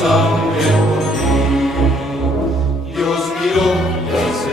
sangre por. Dios miró y se